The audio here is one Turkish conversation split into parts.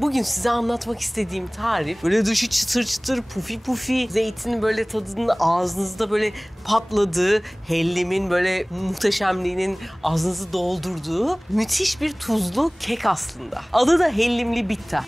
Bugün size anlatmak istediğim tarif böyle dışı çıtır çıtır pufi pufi zeytinin böyle tadının ağzınızda böyle patladığı hellimin böyle muhteşemliğinin ağzınızı doldurduğu müthiş bir tuzlu kek aslında. Adı da hellimli bitter.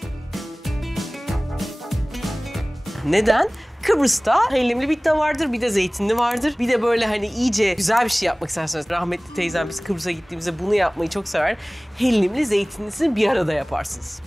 Neden? Kıbrıs'ta hellimli bitta vardır, bir de zeytinli vardır. Bir de böyle hani iyice güzel bir şey yapmak isterseniz rahmetli teyzem biz Kıbrıs'a gittiğimizde bunu yapmayı çok sever. Hellimli zeytinlisini bir arada yaparsınız.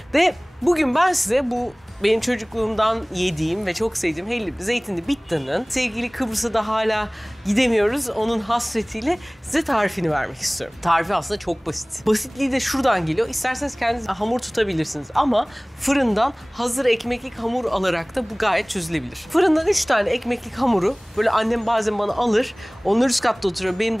Ve bugün ben size bu benim çocukluğumdan yediğim ve çok sevdiğim hellimli zeytinli bittanın sevgili Kıbrıs'a da hala gidemiyoruz. Onun hasretiyle size tarifini vermek istiyorum. Tarifi aslında çok basit. Basitliği de şuradan geliyor. İsterseniz kendiniz hamur tutabilirsiniz ama fırından hazır ekmeklik hamur alarak da bu gayet çözülebilir. Fırından 3 tane ekmeklik hamuru böyle annem bazen bana alır. Onlar üst katta oturuyor. Benim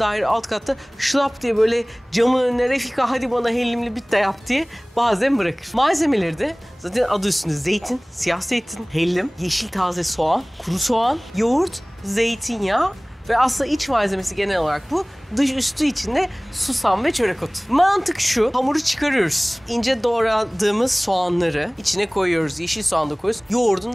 daire alt katta şlap diye böyle camın önüne Refika hadi bana hellimli bitta yap diye bazen bırakır. Malzemeleri de zaten adı üstünde zeytin, siyah zeytin, hellim, yeşil taze soğan, kuru soğan, yoğurt, zeytinyağı ve aslında iç malzemesi genel olarak bu. Dış üstü içinde susam ve çörek otu. Mantık şu. Hamuru çıkarıyoruz. İnce doğradığımız soğanları içine koyuyoruz. Yeşil soğan da koyuyoruz. Yoğurdunu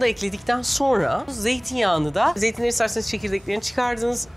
da ekledikten sonra zeytinyağını da zeytinleri isterseniz çekirdeklerini çıkardınız,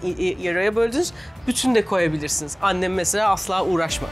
yarıya böldünüz. Bütün de koyabilirsiniz. Annem mesela asla uğraşmaz.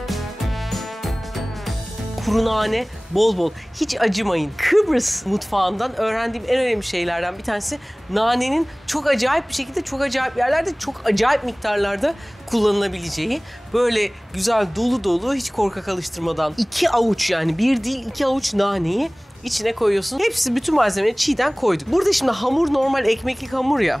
Kuru nane bol bol. Hiç acımayın. Kıbrıs mutfağından öğrendiğim en önemli şeylerden bir tanesi nanenin çok acayip bir şekilde çok acayip yerlerde çok acayip miktarlarda kullanılabileceği. Böyle güzel dolu dolu hiç korkak alıştırmadan iki avuç yani bir değil iki avuç naneyi içine koyuyorsun. Hepsi bütün malzemeleri çiğden koyduk. Burada şimdi hamur normal ekmeklik hamur ya.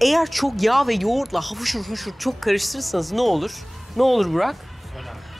Eğer çok yağ ve yoğurtla hafuşur hafuşur çok karıştırırsanız ne olur? Ne olur Burak?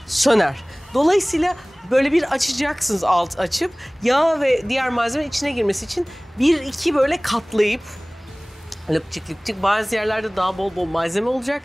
söner. Dolayısıyla böyle bir açacaksınız alt açıp yağ ve diğer malzeme içine girmesi için bir iki böyle katlayıp lıpçık lıpçık bazı yerlerde daha bol bol malzeme olacak.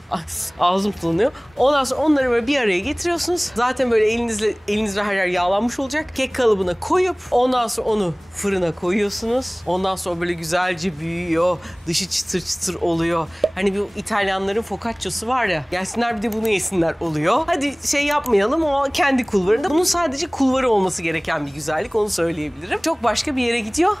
Ağzım sulanıyor. Ondan sonra onları böyle bir araya getiriyorsunuz. Zaten böyle elinizle elinizle her yer yağlanmış olacak. Kek kalıbına koyup ondan sonra onu fırına koyuyorsunuz. Ondan sonra böyle güzelce büyüyor. Dışı çıtır çıtır oluyor. Hani bu İtalyanların focaccia'sı var ya. Gelsinler bir de bunu yesinler oluyor. Hadi şey yapmayalım o kendi kulvarında. Bunun sadece kulvarı olması gereken bir güzellik onu söyleyebilirim. Çok başka bir yere gidiyor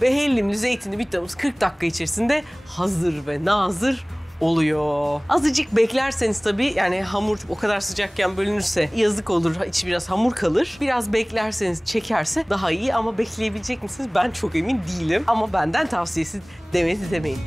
ve hellimli zeytinli bittamız 40 dakika içerisinde hazır ve nazır oluyor. Azıcık beklerseniz tabii yani hamur o kadar sıcakken bölünürse yazık olur. içi biraz hamur kalır. Biraz beklerseniz çekerse daha iyi ama bekleyebilecek misiniz? Ben çok emin değilim. Ama benden tavsiyesi demedi demeyin.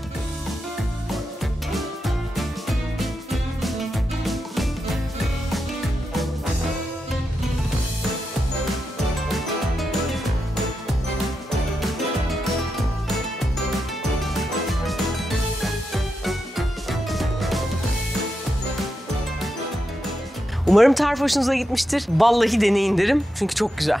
Umarım tarif hoşunuza gitmiştir. Vallahi deneyin derim çünkü çok güzel.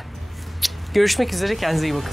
Görüşmek üzere kendinize iyi bakın.